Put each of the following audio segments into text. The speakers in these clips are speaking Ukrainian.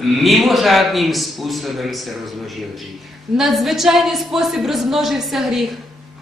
mimořádným způsobem se rozmnožil hřích. В надзвичайний спосіб розмножився гріх.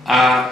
A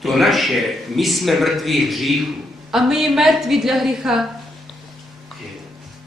to naše, my jsme mrtví hříchu, А ми є мертві для гріха,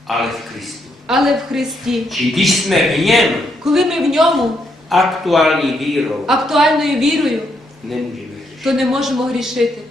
ale v Kristu. але в Христі. Či když jsme v něm Коли ми в ньому aktuální vírou, актуальною вірою, nemůžeme hřešit. то не можемо грішити.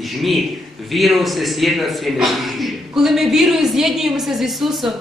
Když my vírou se sjednocujeme s Коли ми вірою з'єднуємося з Ісусом,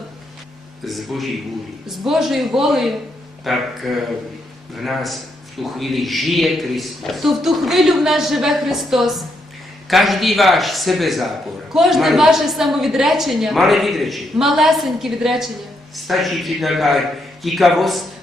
z Boží vůli, з Божою волею, tak eh, v nás v tu chvíli žije Kristus. то в ту хвилю в нас живе Христос. Každý váš sebezápor, Кожне malé, ваше самовідречення, malé vydrečení, малесеньке відречення. stačí přijít nějaká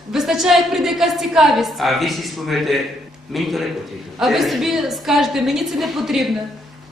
Вистачає, прийде якась цікавість, a vy si vzpomenete, mi to nepotřebuje. а ви собі скажете, мені це не потрібно.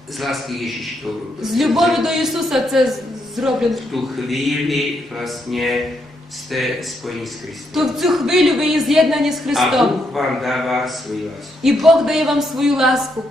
Z lásky Ježíši to З любові до Ісуса це з- зроблено. v tu chvíli vlastně jste spojeni s Kristem. То в цю хвилю ви є з'єднані з Христом. Bůh vám dává svoji lásku. І Бог дає вам свою ласку.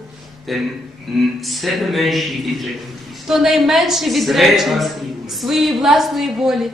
Ten mm, sebe menší vydření То найменше vůle. своєї власної волі.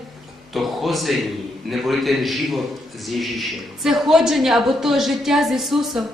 To chození, neboli ten život s Ježíšem, Це ходження або то життя з Ісусом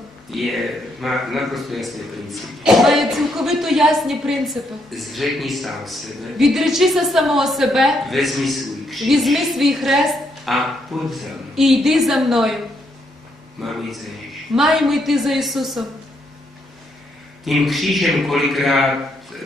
má naprosto jasný princip. має цілковито ясні принципи. Zřekni sám sebe, Відречися самого себе, vezmi svůj kříž візьми свій хрест za mnou. і йди за мною. Za Ježíšem. Маємо йти за Ісусом. Křížem kolikrát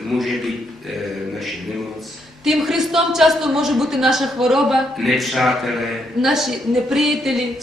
může být e, naše nemoc, Тим Христом часто може бути наша хвороба, nepřátelé, наші неприятелі,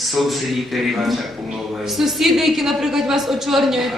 vás tak pomlouvají, сусіди, які, наприклад, вас очорнюють,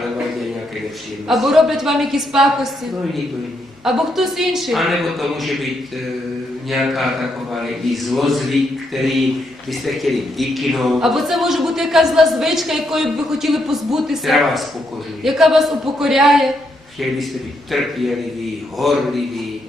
або роблять вам якісь пакості, jiný. або хтось інший. Nějaká taková jaký zlozvyk, který byste chtěli vykinout, Або це може бути якась зла звичка, якої б ви хотіли позбутися, яка вас упокоряє.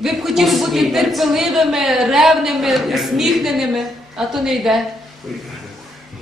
Ви б хотіли бути терпеливими, ревними, усміхненими, а то не йде.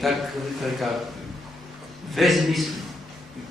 Tak říká, vezmi, s-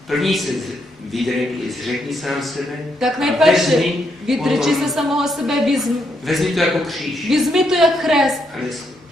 první se z- vydrej, zřekni sám sebe, Так a найперше відречися potom- самого себе, візьми, vezmi to jako kříž, візьми то як хрест ale,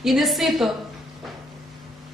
і неси то.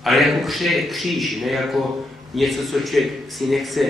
ale jako kře, kříž, ne jako něco, co člověk si nechce,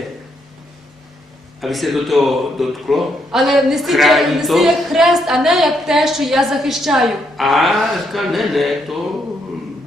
aby se do toho dotklo. Але Храни неси то. як хрест, а не як те, що я захищаю. A říká, ne, ne, to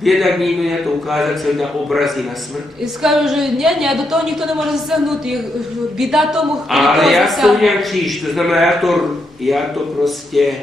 mě to ukázat, co na obrazy na smrt. І скажу, що ні, ні, до того ніхто не може засягнути. Біда тому, хто to засягне. udělám kříž, to znamená, já to, já to prostě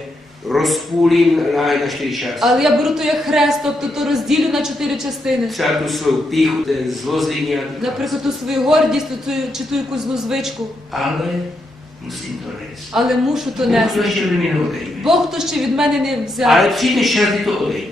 rozpůlím na, na čtyři. Але я беру то як хрест, тобто то розділю на чотири частини. Svou píchu, ten zlozvý. Наприклад, ту свою гордість, ту, чи ту якусь злу звичку. Ale musím to nést. Але мушу то нести. ještě ode mě neodejme. Бог то ще від мене не взяв.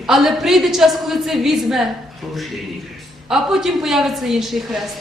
Але прийде час, коли це візьме, а потім появиться інший хрест.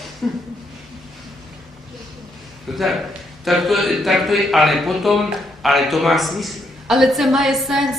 Tak to, tak to je, ale potom, ale to má smysl. Але це має сенс,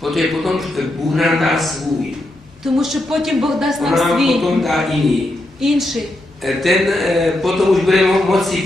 Protože potom Bůh nám dá svůj. тому що потім Бог дасть нам свій dá jiný. інший. E, Ten e, potom už budeme moci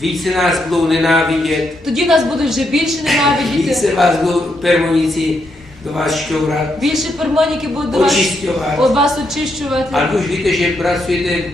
více nás budou nenávidět, Тоді нас будуть вже більше ненавидіти, více vás budou permoníci do vás šťourat, більше пермоніки будуть до вас, от вас очищувати. Vy už víte, že pracujete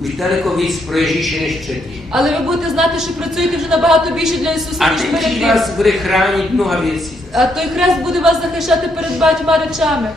už daleko víc pro Ježíše než předtím. Але ви будете знати, що працюєте вже набагато більше для Ісуса, A ніж перед тим. vás bude chránit mnoha věcí. А той хрест буде вас захищати перед багатьма речами.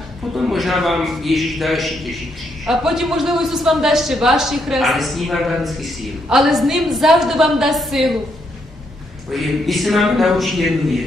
Možná vám Ježíš dá ještě těžší kříž. А потім, можливо, Ісус вам дасть ще Ale хрест. s ním vám dá vždycky sílu. Але з ним завжди вам дасть силу.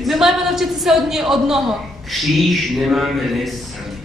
Ми маємо навчитися одні одного.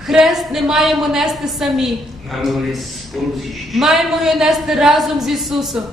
Хрест не маємо нести самі. Máme ho nést spolu s Маємо його нести разом з Ісусом.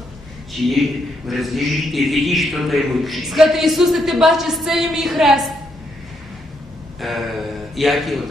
Je- bude z Ježíš, ty vidíš, toto je. Сказати, Ісусе, ти бачиш, це є мій хрест. E, já ti ho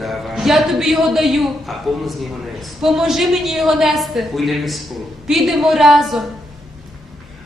Я тобі його даю. pomoz mě ho nést. Поможи мені його нести. Půjdeme spolu. Підемо разом.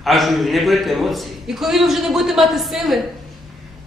Až už nebudete moci, І коли ви вже не будете мати сили,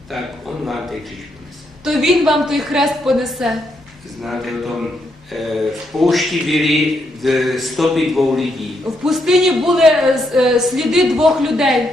tak on vám ten kříž ponese. то Він вам той хрест понесе. Znáte o tom, e, v poušti byly d- stopy dvou. В пустині були е, е, сліди двох людей.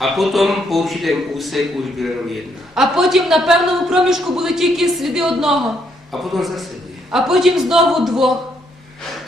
A potom po určitém úseku už byl jenom jedna. А потім на певному проміжку були тільки сліди одного, A potom zase dvě. а потім знову двох.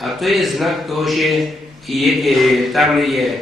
A to je znak toho, že je, je, tam je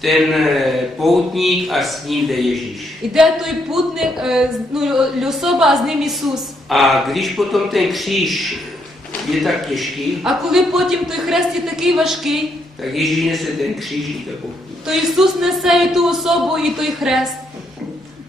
ten eh, poutník a s ním jde Ježíš. Іде той путник, е, з- ну, особа, а з ним Ісус. A když potom ten kříž je tak těžký, А коли потім той хрест є такий важкий, tak Ježíš nese ten kříž i to poutník. то Ісус несе і ту особу, і той хрест.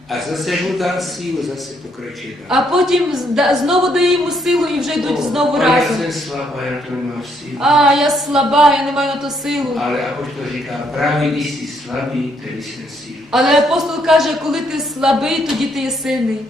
A zase mu dá sílu, zase pokračuje dál. А потім зда- знову дає йому силу і вже йдуть знову já разом. jsem slabá, já to nemám sílu. А, я слаба, я не маю на то силу. Ale apostol říká, právě když jsi slabý, tedy jsem sílu. Але апостол каже, коли ти слабий, тоді ти є сильний.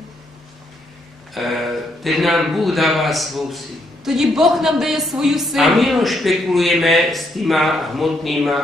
Eh, Teď nám Bůh dává svou sílu. Тоді Бог нам дає свою A силу. my jenom špekulujeme s týma hmotnýma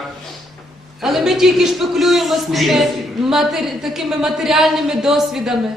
Але ми тільки шпекулюємо з тими матері... такими матеріальними досвідами.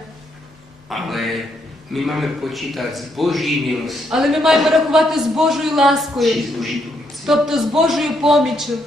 Ale my máme počítat s boží milostí, Але ми маємо рахувати з Божою či ласкою, s boží pomocí. тобто з Божою поміччю.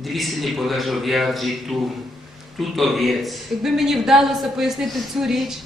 Kdyby se mi podařilo vyjádřit tu, tuto věc, Якби мені вдалося пояснити цю річ,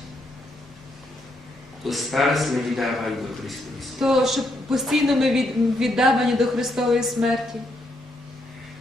to stále jsme vydáváni do smrti. То що постійно ми від... віддавані до Христової смерті.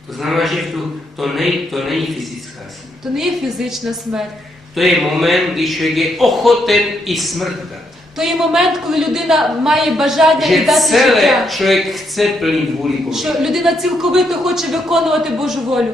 Znamená, že v tu, to, nej, to není fyzická. То не є фізична смерть. Je moment, kdy člověk je ochoten i smrt dát. То є момент, коли людина має бажання віддати життя. chce plnit vůli Boží. Що людина цілковито хоче виконувати Божу волю.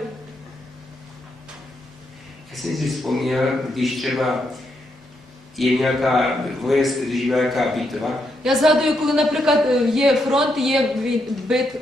Já jsem si vzpomněl, když když byla nějaká bitva, Я згадую, коли, наприклад, е, є фронт, є битва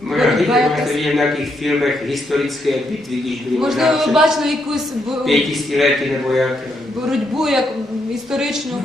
vidět v nějakých filmech historické bitvy, když byly Можливо, ви бачили якусь бо- pětistilety nebo jak. боротьбу як історичну.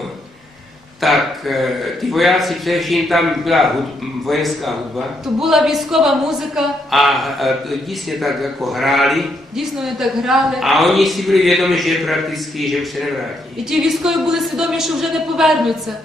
Eh, ty vojáci především tam byla hud, vojenská hudba То була військова музика, a eh, dísně tak jako hráli дійсно вони так грали. a oni si byli vědomi, že prakticky, že už se nevrátí. І ті військові були свідомі, що вже не повернуться.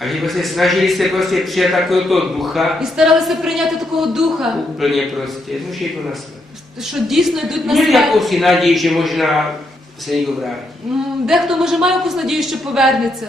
A že prostě snažili se prostě přijat takového ducha І старалися прийняти такого духа, úplně prostě, no, že to na smrt. що дійсно йдуть на смерть. jakousi naději, že možná se někdo vrátí, М, Дехто може має якусь надію, що повернеться,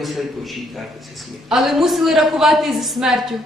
museli počítat se smrtí. але мусили рахувати зі смертю.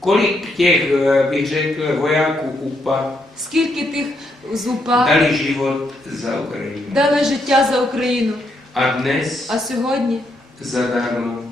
Kolik těch, eh, bych řekl, vojáků UPA Скільки тих з УПА dali život za Ukrajinu. дали життя за Україну. A dnes А сьогодні zadarmo,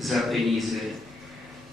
za peníze,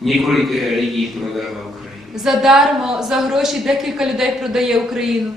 několik lidí prodává Ukrajinu. задармо, за гроші декілька людей продає Україну.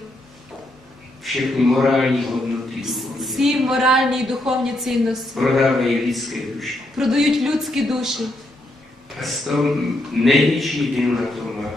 Morální hodnoty duchovní Всі моральні і духовні цінності prodávají lidské duše. продають людські душі. Největší vinu na to má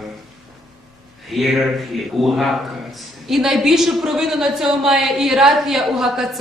hierarchie UHKC, І найбільшу провину на цьому має ієрархія УГКЦ,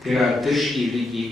která drží lidi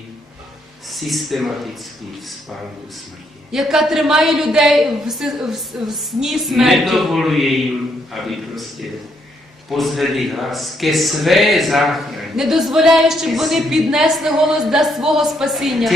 systematicky v spánku smrti. яка тримає людей в, в с- в сні смерті. Nedovoluje jim, aby prostě pozvedli Не дозволяє, щоб вони піднесли голос для свого спасіння,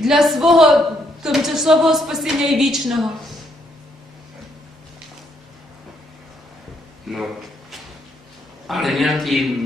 для свого тимчасового спасіння і вічного. No, ale nějaký,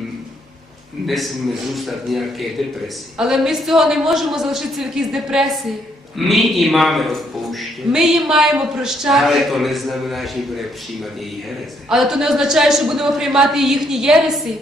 nesmíme zůstat v nějaké depresi. Але ми з цього не можемо залишитися в якійсь депресії. My ji máme odpouštět, Ми їм маємо ale прощати, to neznamená, že bude přijímat její hereze. але то не означає, що будемо приймати їхні єресі.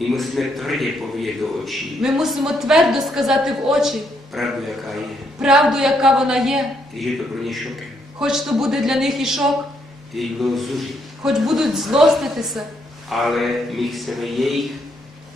My musíme tvrdě povědět do očí Ми мусимо твердо сказати в очі pravdu, jaká je. правду, яка вона є. Je to pro ně šokem, Хоч то буде для них і шок, když budou zuřit. хоч будуть злоститися, Ale my chceme jejich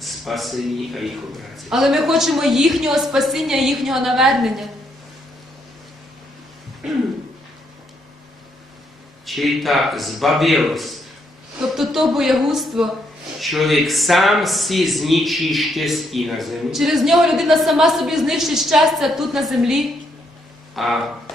spasení a jejich obrácení. але ми хочемо їхнього спасіння, їхнього навернення. Čili ta zbabělost, Тобто то боягузтво, člověk sám si zničí štěstí na zemi через нього людина сама собі знищить щастя тут на землі a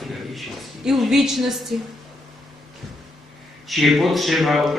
i na věčnosti. і у вічності. Či je potřeba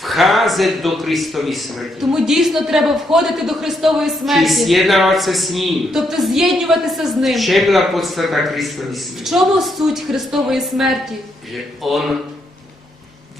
vcházet do Kristovy smrti. Тому дійсно треба входити до Христової смерті, sjednávat se s ním. тобто з'єднюватися з ним. čem byla podstata Kristovy В smrti? чому суть Христової смерті? Že on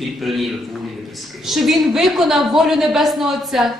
vyplnil vůli nebeského. Що він виконав волю Небесного Отця.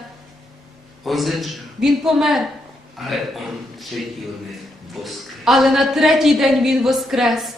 On zemřel, Він помер, ale on třetího dne voskres. але на третій день він воскрес.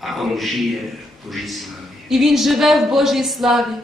A on žije v Boží slávě. І він живе в Божій славі.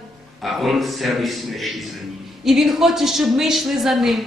A Он chce, aby за Ним. І він хоче, щоб ми йшли за ним.